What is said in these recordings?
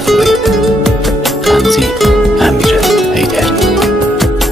صفایی امیر حیدر.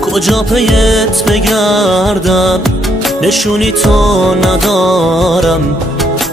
کجا پیت بگردم؟ نشونی تو ندارم.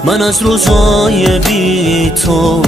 من از روزای بی تو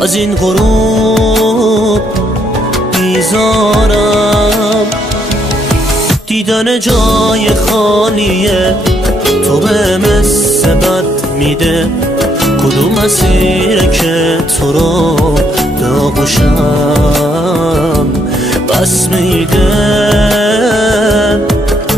از این غروب بیزارم. دیدن جای خالیه تو به مثل بد میده. کدوم مسیره که تو رو آغوشم بس میده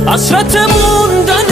حسرت موندن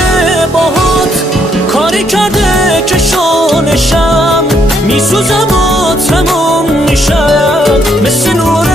باهات کاری کرده که شونشم میسوزم و تموم میشم. مثل نور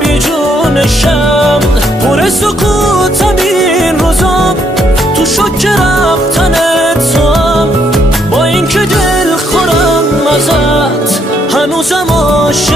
بی جونشم. پر سکوتم این روزا تو شک رفتن تو با اینکه دل خورم ازت. هنوزم عاشق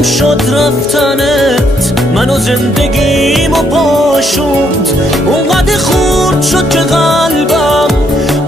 تموم شد رفتنت. منو زندگیمو پاشوند. اونقدر خورد شد که قلبم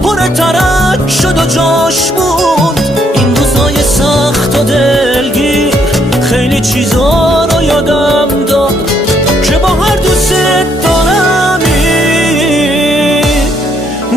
پر ترک شد و جاش موند. این روزای سخت و دلگیر خیلی چیزا رو یادم داد که با هر دوست دارمی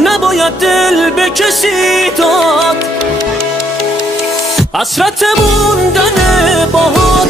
نباید دل به کسی داد. حسرت موندن باهات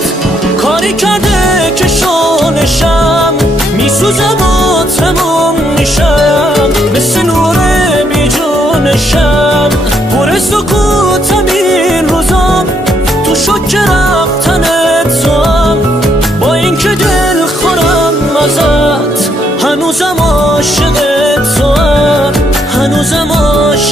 کاری کرده که شانشم. میسوزم و تموم میشم مثل نور بی جونشم. پر سکوتم